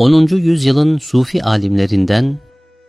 10. yüzyılın Sufi alimlerinden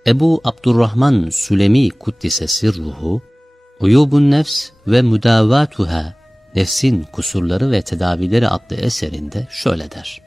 Ebu Abdurrahman Sülemi Kuddisesi ruhu, Uyubun Nefs ve Müdavatuha, Nefsin Kusurları ve Tedavileri adlı eserinde şöyle der.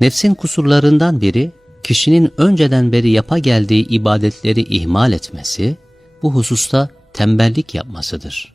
Nefsin kusurlarından biri, kişinin önceden beri yapa geldiği ibadetleri ihmal etmesi, bu hususta tembellik yapmasıdır.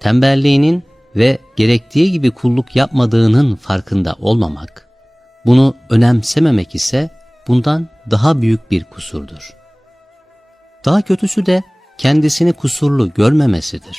Tembelliğinin ve gerektiği gibi kulluk yapmadığının farkında olmamak, bunu önemsememek ise bundan daha büyük bir kusurdur. Daha kötüsü de kendisini kusurlu görmemesidir.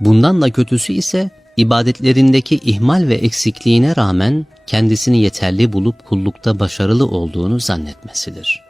Bundan da kötüsü ise ibadetlerindeki ihmal ve eksikliğine rağmen kendisini yeterli bulup kullukta başarılı olduğunu zannetmesidir.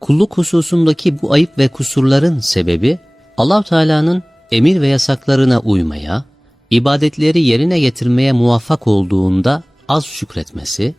Kulluk hususundaki bu ayıp ve kusurların sebebi allah Teala'nın emir ve yasaklarına uymaya, ibadetleri yerine getirmeye muvaffak olduğunda az şükretmesi,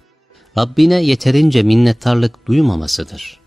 Rabbine yeterince minnettarlık duymamasıdır.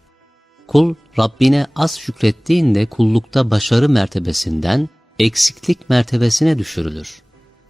Kul Rabbine az şükrettiğinde kullukta başarı mertebesinden eksiklik mertebesine düşürülür.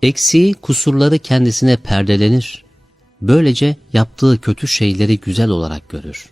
Eksiği, kusurları kendisine perdelenir. Böylece yaptığı kötü şeyleri güzel olarak görür.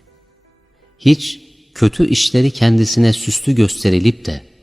Hiç kötü işleri kendisine süslü gösterilip de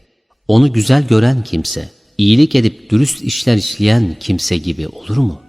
onu güzel gören kimse, iyilik edip dürüst işler işleyen kimse gibi olur mu?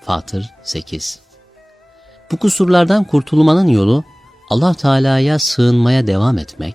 Fatır 8 Bu kusurlardan kurtulmanın yolu Allah Teala'ya sığınmaya devam etmek,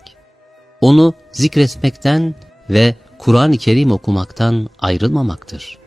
onu zikretmekten ve Kur'an-ı Kerim okumaktan ayrılmamaktır.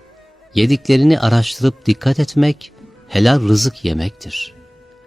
Yediklerini araştırıp dikkat etmek, helal rızık yemektir.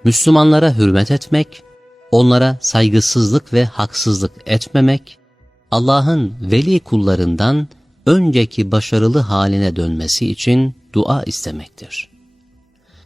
Müslümanlara hürmet etmek, onlara saygısızlık ve haksızlık etmemek, Allah'ın veli kullarından önceki başarılı haline dönmesi için dua istemektir.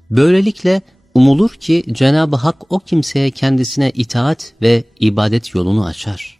Böylelikle umulur ki Cenab-ı Hak o kimseye kendisine itaat ve ibadet yolunu açar.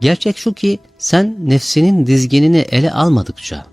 Gerçek şu ki sen nefsinin dizginini ele almadıkça,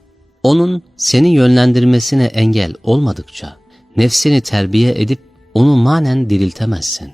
onun seni yönlendirmesine engel olmadıkça, nefsini terbiye edip onu manen diriltemezsin.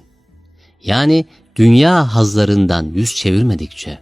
Yani dünya hazlarından yüz çevirmedikçe,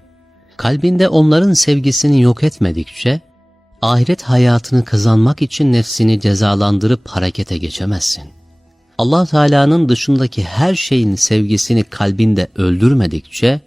kalbinde onların sevgisini yok etmedikçe, ahiret hayatını kazanmak için nefsini cezalandırıp harekete geçemezsin. allah Teala'nın dışındaki her şeyin sevgisini kalbinde öldürmedikçe,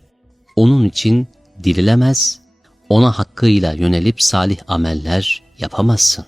onun için dirilemez, ona hakkıyla yönelip salih ameller yapamazsın.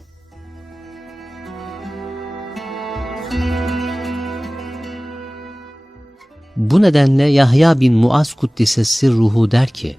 Bu nedenle Yahya bin Muaz Kuddisesi ruhu der ki,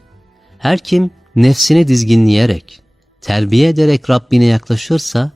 her kim nefsini dizginleyerek, terbiye ederek Rabbine yaklaşırsa,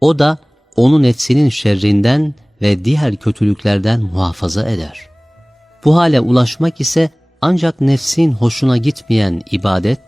o da onu nefsinin şerrinden ve diğer kötülüklerden muhafaza eder. Bu hale ulaşmak ise ancak nefsin hoşuna gitmeyen ibadet,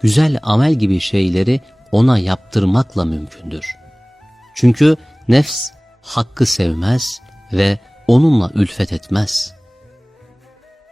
güzel amel gibi şeyleri ona yaptırmakla mümkündür. Çünkü nefs hakkı sevmez ve onunla ülfet etmez.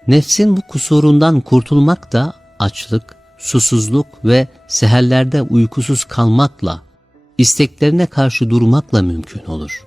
Nefsin bu kusurundan kurtulmak da açlık, susuzluk ve seherlerde uykusuz kalmakla, isteklerine karşı durmakla mümkün olur.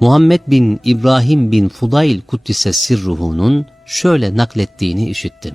Muhammed bin İbrahim bin Fudayl Kuddise Sirruhu'nun şöyle naklettiğini işittim.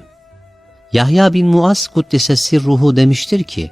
Yahya bin Muaz Kuddise Sirruhu demiştir ki,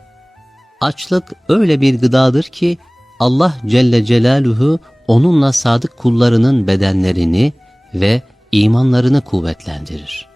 Açlık öyle bir gıdadır ki Allah Celle Celaluhu onunla sadık kullarının bedenlerini ve imanlarını kuvvetlendirir.